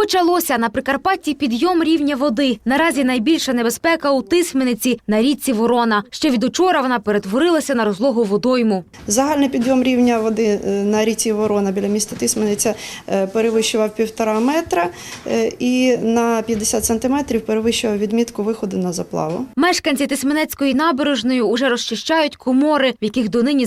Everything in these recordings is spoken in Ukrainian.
Почалося на Прикарпатті підйом рівня води. Наразі найбільша небезпека у Тисмениці на річці Ворона. Ще від учора вона перетворилася на розлогу водойму. Загальний підйом рівня води е, на ріці Ворона біля міста Тисмениця е, перевищував півтора метра е, і на 50 сантиметрів перевищував відмітку виходу на заплаву. Мешканці Тисменецької набережної уже розчищають комори, в яких донині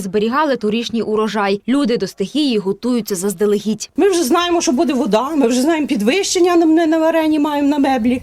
зберігали торішній урожай. Люди до стихії готуються заздалегідь. Ми вже знаємо, що буде вода, ми вже знаємо підвищення на, на, на варені маємо на меблі.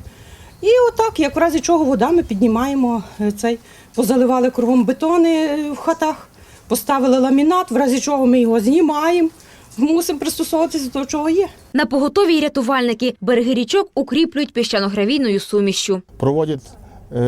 І отак, як в разі чого вода, ми піднімаємо е, цей, позаливали кругом бетони е, в хатах, поставили ламінат, в разі чого ми його знімаємо. Мусимо пристосовуватися до того, чого є. На поготові рятувальники береги річок укріплюють піщано-гравійною сумішю. проводять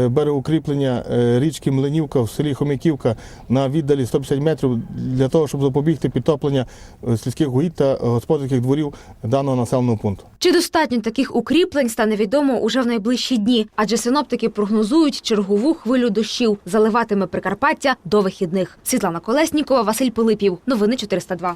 берегоукріплення е, річки Млинівка в селі Хомяківка на віддалі 150 метрів для того, щоб запобігти підтоплення е, сільських угідь та господарських дворів даного населеного пункту. Чи достатньо таких укріплень стане відомо уже в найближчі дні, адже синоптики прогнозують чергову хвилю дощів. Заливатиме Прикарпаття до вихідних. Світлана Колеснікова, Василь Пилипів. Новини 402.